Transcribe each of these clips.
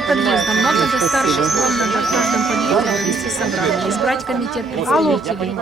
по подъездам. Нам надо старше, вам надо в каждом подъезде провести собрание, избрать комитет представителей.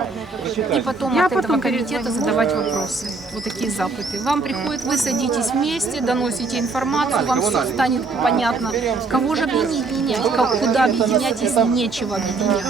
И потом от этого комитета задавать вопросы. Вот такие запыты. Вам приходит, вы садитесь вместе, доносите информацию, вам все станет понятно, кого же объединять, ко- куда объединять, если нечего объединять.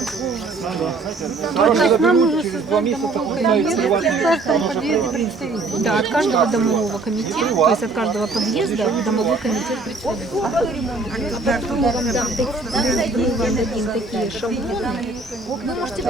Через два месяца покупают приватные Да, от каждого домового комитета, то есть от каждого подъезда домовой комитет мы вам дадим такие шаблоны. Вы можете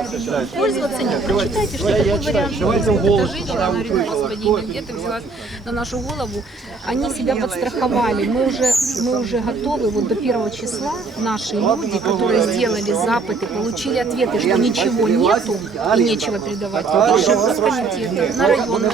пользоваться ним. Прочитайте, что такой вариант. Эта женщина говорит, господи, не где-то взялась на нашу голову. Они себя подстраховали. Мы уже, мы уже готовы вот до первого числа наши люди, которые сделали запыты, получили ответы, что ничего нету и нечего передавать. Пишем с комитета на районный,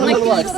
на Киевск,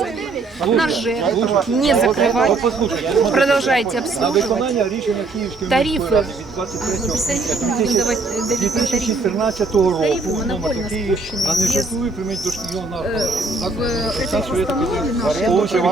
на ЖЭК, не закрывать, продолжайте обслуживать. виконання рішення Київської Тарифи. міської ради від 23 Вы представляете, как будем давать э, давить на тарифы? 2014 року Тарифи номер монопольно такий, спущені, а не без- жартую прийміть дошкільного в напрямку. этих постановленных Получше від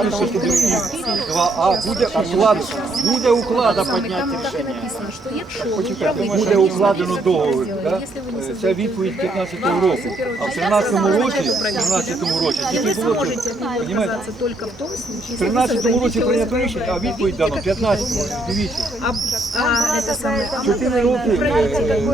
2А буде уклад, буде уклада Саме підняття там так і рішення. написано, що якщо ви праві, Буде що укладено ви договір. зробили, да? якщо ви не Це создали відповідь 15 року. А в 13 році, в 13 році И тільки вы було сможете от него Понимаете? отказаться только в том случае, В если вы 13 році создадите прийнято ОСББ. рішення, а відповідь дано в 15 році. Дивіться. А, а это самое, а Чотири роки е,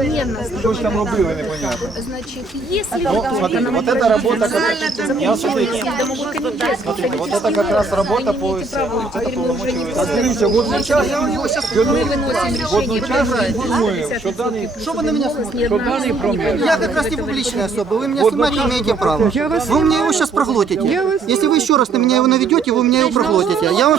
не на щось там робили, непонятно. Значит, если вы смотрите, вот эта работа, как- я смотрите, домовой комитет, Смотрите, вот это как раз работа по это Так дивіться, в одночас, в одну- мы выносим в одночас інформуємо, що даний Что вы что данный промер? Я как раз не публичная особа, вы меня снимать не имеете права. Вы мне его сейчас проглотите. Если вы еще раз на меня его наведете, вы меня его проглотите. Я вам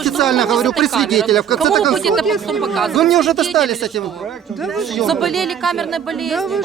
официально говорю при свидетелях, как это как... Вы мне уже достали с этим. Заболели камерной болезнью.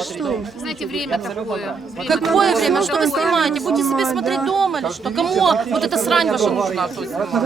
Знаете, время такое. Какое время? Что вы снимаете? Будете себе смотреть дома или что? Кому вот эта срань ваша нужна? То есть, потому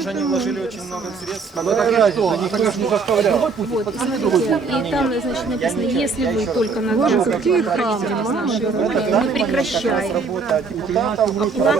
что они вложили очень много средств. ніхто ж не заставляв. Вот, и смотрите, и там, значит, написано, если вы только на Боже, какие мы прекращаем.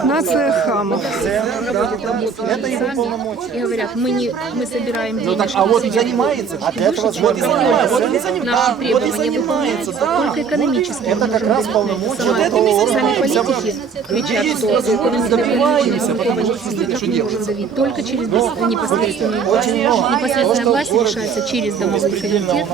Нация хамов. Это его полномочия. И говорят, мы не, мы собираем. Ну А вот и занимается. А для этого вот и занимается. Вот и занимается. Наши Вот и требования занимается, выполняются, да. только экономические. Это как раз полномочия этого сами органа. политики кричат, что добиваемся, потому что не можем давить. Только через непосредственную власть. Непосредственная власть решается через домовой комитет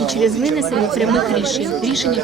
и через вынесение прямых решений. Решение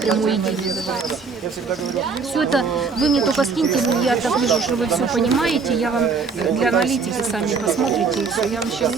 прямой единое называется. Все это вы мне только скиньте, ну, я так вижу, что вы все понимаете, я вам для аналитики сами посмотрите, и все, я вам сейчас...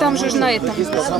Там же на этом.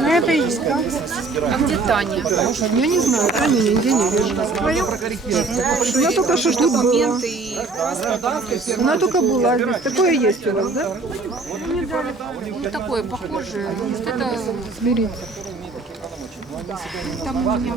На это есть. А где Таня? Я не знаю, Таня нигде не вижу. Я только что была. Документы и... Она только была здесь. Такое есть у вас, да? Ну, такое похожее. Вот это... Берите. Там у меня.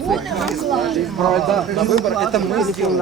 На выбор это мы сделали.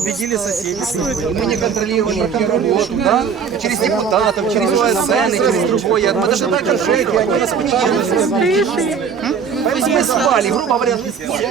Убедили соседей. Мы не контролируем их работу, да? Через депутатов, через ОСН, через другое. Мы даже так контролируем, они нас не Поэтому мы спали, грубо говоря, мы спали.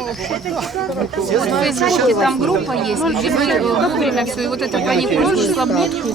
В Фейсбуке там группа есть, где мы э, вовремя все, и вот это паникующую слабнутку.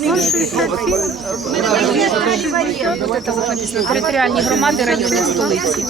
Вот это вот написано, територіальні громади районів столиці.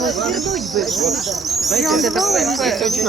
Вот это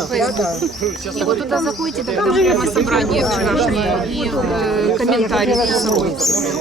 Фейсбук. И вот туда заходите, так там прямо собрание вчерашнее и э, комментарии писаются.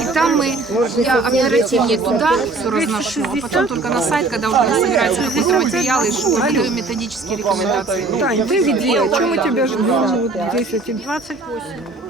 И там мы, я оперативнее туда все разношу, а потом только на сайт, когда уже собираются какие-то материалы, что даю методические рекомендации. Тань, ты где? О чем мы тебя ждем? Вот 10 и 28.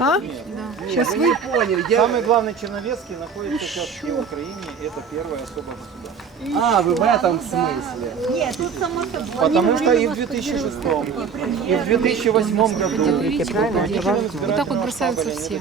А? Сейчас вы... Самый главный Черновецкий находится сейчас в Украине, это первое особое государство. А, вы в этом смысле? Нет, тут само собой. Потому что и в 2006, и в 2008 году. Вот так вот бросаются все.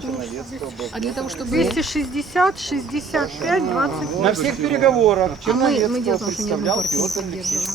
А для того, чтобы... 260, 65, 20. на всех переговорах А мы, мы Черновецкого представлял не Петр Алексеевич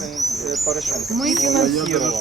э, Порошенко. Мы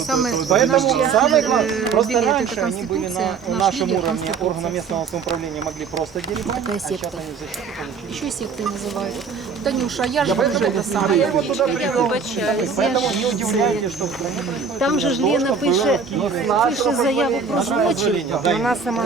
самое, Поэтому самое главное, просто раньше они были на нашем уровне, органы местного самоуправления могли просто деревать, Такая а секта. сейчас они защитят. Еще секты называют. Танюша, а я же уже это самое. Я вибачаюсь. Поэтому не удивляйтесь, что в стране Там же ж Лена пише, пише заяву про злочин. Вона сама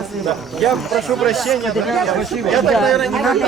Я прошу прощения, да, я так, наверное, не надо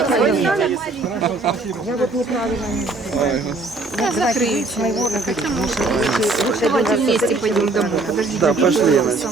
Я закрою. Хотя, может, Давайте вместе пойдем домой. Подождите. Да, пошли, Яночка.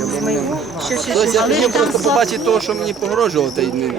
Сейчас, я просто побачити того, що мені погрожував той ну,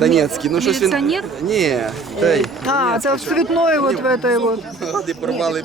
Донецький. Ну щось він... Міліціонер? Ні, той. А, це в цветной вот в этой вот. Де порвали.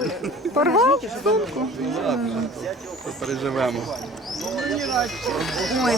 Порвал? Переживемо. Ой,